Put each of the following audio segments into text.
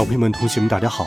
小朋友们、同学们，大家好，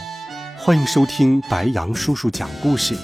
欢迎收听白羊叔叔讲故事。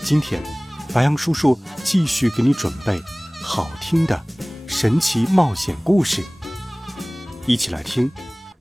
今天，白羊叔叔继续给你准备好听的神奇冒险故事，一起来听。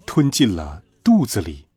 吞进了肚子里。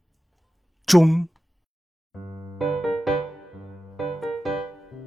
中，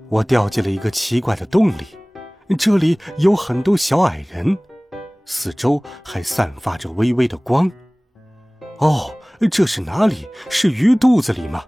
我掉进了一个奇怪的洞里，这里有很多小矮人，四周还散发着微微的光。哦。这是哪里？是鱼肚子里吗？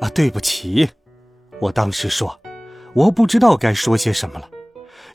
啊，对不起，我当时说，我不知道该说些什么了，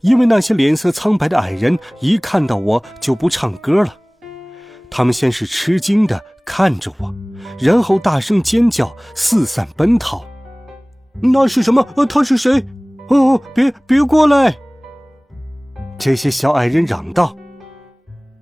因为那些脸色苍白的矮人一看到我就不唱歌了。他们先是吃惊的看着我，然后大声尖叫，四散奔逃。那是什么？呃，他是谁？哦，别别过来！这些小矮人嚷道：“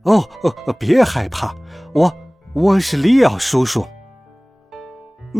哦，别害怕，我。”我是利奥叔叔。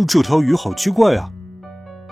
这条鱼好奇怪啊！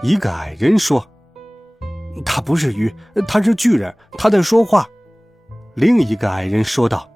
一个矮人说：“它不是鱼，它是巨人，他在说话。”另一个矮人说道：“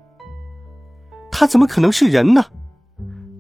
他怎么可能是人呢？”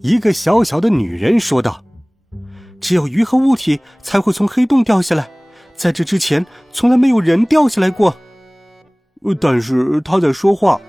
一个小小的女人说道：“只有鱼和物体才会从黑洞掉下来，在这之前从来没有人掉下来过。”但是他在说话。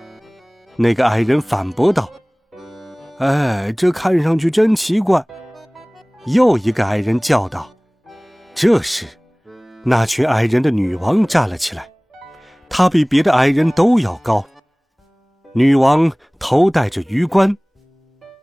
那个矮人反驳道。哎，这看上去真奇怪！又一个矮人叫道。这时，那群矮人的女王站了起来，她比别的矮人都要高。女王头戴着鱼冠，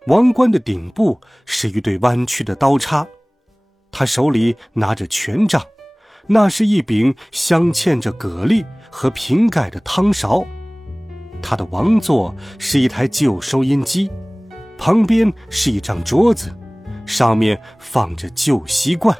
王冠的顶部是一对弯曲的刀叉，她手里拿着权杖，那是一柄镶嵌着蛤蜊和瓶盖的汤勺。她的王座是一台旧收音机。旁边是一张桌子，上面放着旧锡罐。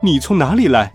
你从哪里来？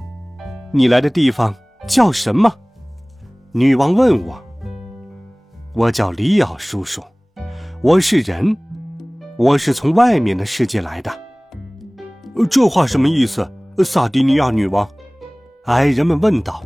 你来的地方叫什么？女王问我。我叫里奥叔叔，我是人，我是从外面的世界来的。这话什么意思？萨迪尼亚女王，矮人们问道。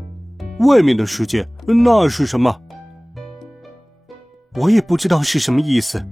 外面的世界那是什么？我也不知道是什么意思，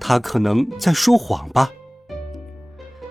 他可能在说谎吧。”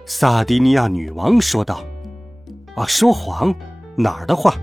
萨迪尼亚女王说道。“啊，说谎？哪儿的话？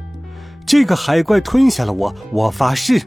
这个海怪吞下了我，我发誓。”“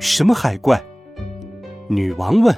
什么海怪？”女王问。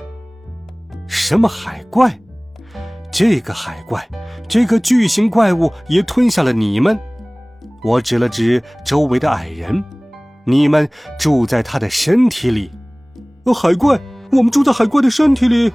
“什么海怪？这个海怪，这个巨型怪物也吞下了你们。”我指了指周围的矮人，“你们住在他的身体里。”海怪，我们住在海怪的身体里。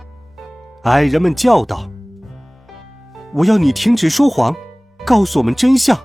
矮人们叫道：“我要你停止说谎，告诉我们真相。”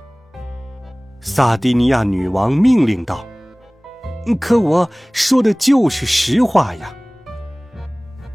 萨迪尼亚女王命令道：“可我说的就是实话呀。”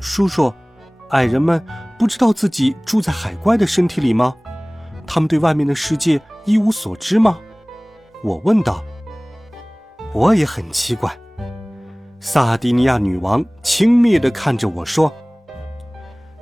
叔叔，矮人们不知道自己住在海怪的身体里吗？他们对外面的世界一无所知吗？我问道。我也很奇怪。萨迪尼亚女王轻蔑地看着我说：“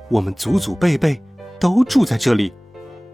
我们祖祖辈辈都住在这里，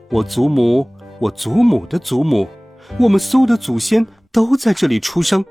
我祖母，我祖母的祖母，我们所有的祖先都在这里出生，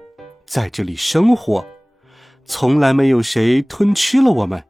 在这里生活，从来没有谁吞吃了我们。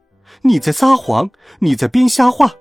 你在撒谎，你在编瞎话，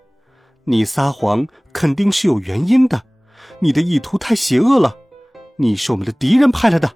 你撒谎肯定是有原因的，你的意图太邪恶了，你是我们的敌人派来的。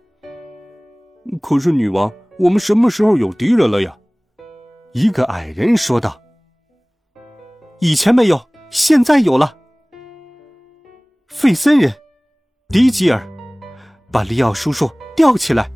可是女王。”我们什么时候有敌人了呀？一个矮人说道。以前没有，现在有了。费森人，迪吉尔，把利奥叔叔吊起来，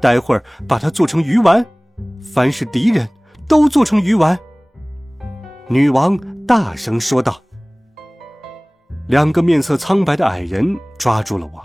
待会儿把他做成鱼丸。凡是敌人，都做成鱼丸。女王大声说道。两个面色苍白的矮人抓住了我，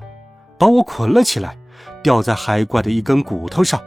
把我捆了起来，吊在海怪的一根骨头上。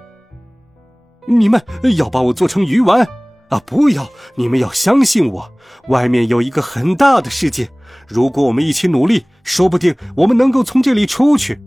你们要把我做成鱼丸，啊，不要！你们要相信我，外面有一个很大的世界。如果我们一起努力，说不定我们能够从这里出去。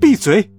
闭嘴！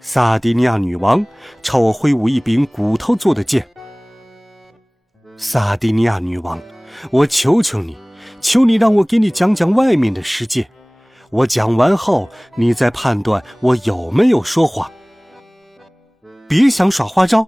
萨迪尼亚女王朝我挥舞一柄骨头做的剑。萨迪尼亚女王，我求求你，求你让我给你讲讲外面的世界。我讲完后，你再判断我有没有说谎。别想耍花招，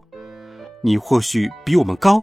你或许比我们高，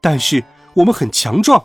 但是我们很强壮。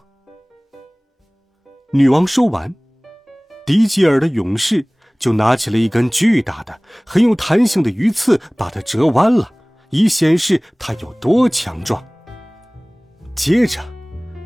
女王说完，迪吉尔的勇士就拿起了一根巨大的、很有弹性的鱼刺，把它折弯了，以显示它有多强壮。接着，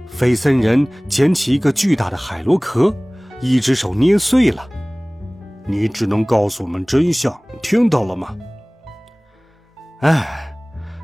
菲森人捡起一个巨大的海螺壳，一只手捏碎了。你只能告诉我们真相，听到了吗？哎，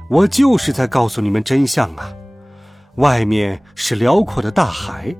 我就是在告诉你们真相啊！外面是辽阔的大海，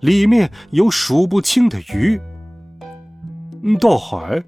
里面有数不清的鱼。大海，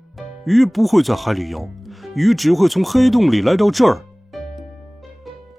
鱼不会在海里游，鱼只会从黑洞里来到这儿。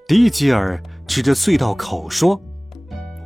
迪吉尔。指着隧道口说：“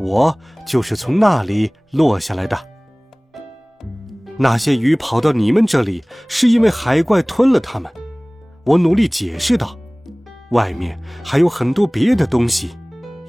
我就是从那里落下来的。那些鱼跑到你们这里，是因为海怪吞了它们。”我努力解释道：“外面还有很多别的东西，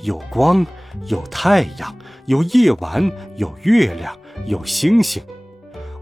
有光，有太阳，有夜晚，有月亮，有星星。”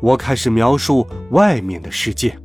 我开始描述外面的世界。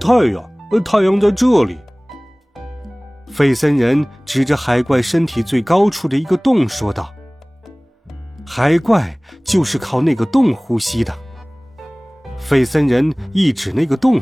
太阳，太阳在这里。费森人指着海怪身体最高处的一个洞说道：“海怪就是靠那个洞呼吸的。”费森人一指那个洞，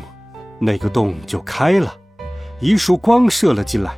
那个洞就开了，一束光射了进来，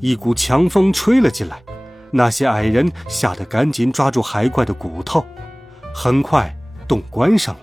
一股强风吹了进来，那些矮人吓得赶紧抓住海怪的骨头。很快，洞关上了，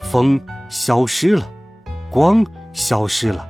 风消失了，光消失了，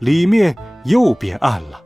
里面又变暗了。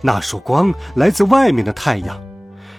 那束光来自外面的太阳，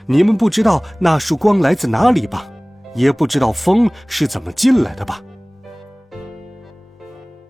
你们不知道那束光来自哪里吧？也不知道风是怎么进来的吧？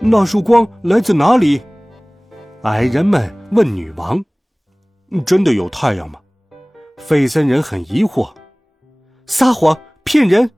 那束光来自哪里？矮人们问女王：“真的有太阳吗？”费森人很疑惑：“撒谎，骗人！”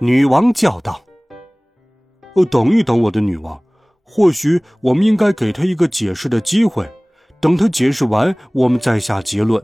女王叫道：“哦，等一等，我的女王，或许我们应该给他一个解释的机会。”等他解释完，我们再下结论。”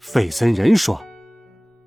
费森人说。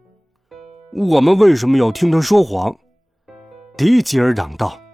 “我们为什么要听他说谎？”迪吉尔嚷道。“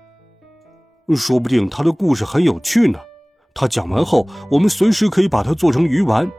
说不定他的故事很有趣呢。他讲完后，我们随时可以把它做成鱼丸。”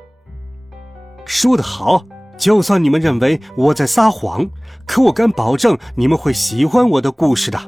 说得好！就算你们认为我在撒谎，可我敢保证你们会喜欢我的故事的。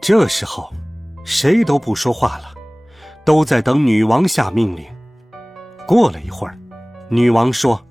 这时候，谁都不说话了。都在等女王下命令。过了一会儿，女王说：“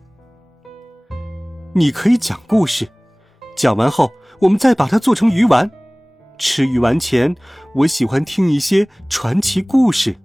你可以讲故事，讲完后我们再把它做成鱼丸。吃鱼丸前，我喜欢听一些传奇故事。”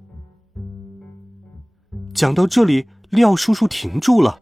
讲到这里，廖叔叔停住了。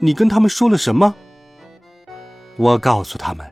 你跟他们说了什么？我告诉他们，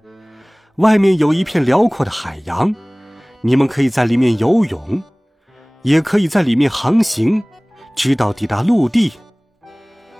外面有一片辽阔的海洋，你们可以在里面游泳。也可以在里面航行，直到抵达陆地。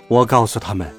我告诉他们，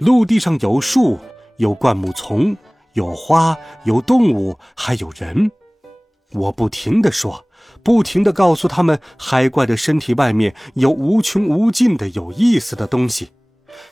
陆地上有树，有灌木丛，有花，有动物，还有人。我不停地说，不停地告诉他们，海怪的身体外面有无穷无尽的有意思的东西。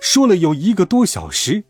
说了有一个多小时，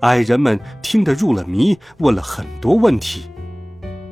矮人们听得入了迷，问了很多问题。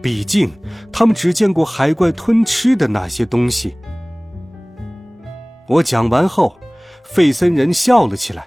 毕竟，他们只见过海怪吞吃的那些东西。我讲完后，费森人笑了起来，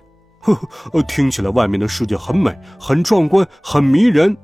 呵呵，听起来外面的世界很美、很壮观、很迷人。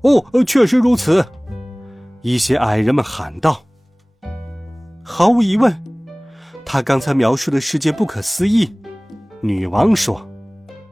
哦，确实如此。一些矮人们喊道：“毫无疑问，他刚才描述的世界不可思议。”女王说：“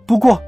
不过，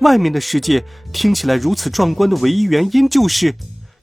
外面的世界听起来如此壮观的唯一原因就是……”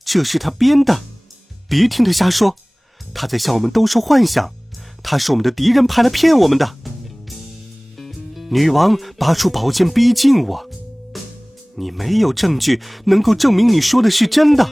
这是他编的，别听他瞎说，他在向我们兜售幻想，他是我们的敌人派来骗我们的。女王拔出宝剑逼近我，你没有证据能够证明你说的是真的。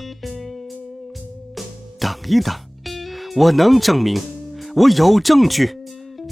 等一等，我能证明，我有证据。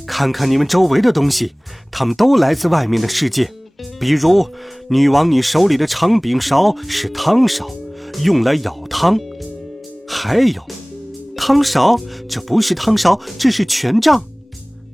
看看你们周围的东西，它们都来自外面的世界。比如，女王，你手里的长柄勺是汤勺，用来舀汤。还有，汤勺，这不是汤勺，这是权杖。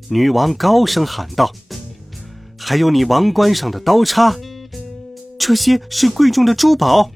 女王高声喊道：“还有你王冠上的刀叉，这些是贵重的珠宝。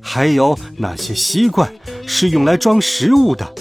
还有那些锡罐，是用来装食物的。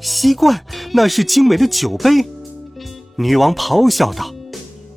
锡罐，那是精美的酒杯。”女王咆哮道：“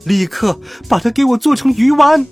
立刻把它给我做成鱼丸！”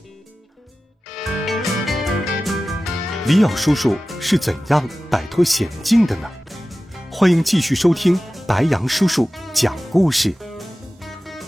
李奥叔叔是怎样摆脱险境的呢？欢迎继续收听白杨叔叔讲故事。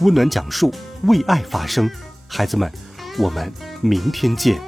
温暖讲述，为爱发声。孩子们，我们明天见，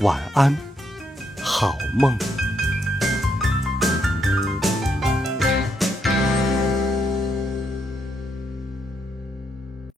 晚安，好梦。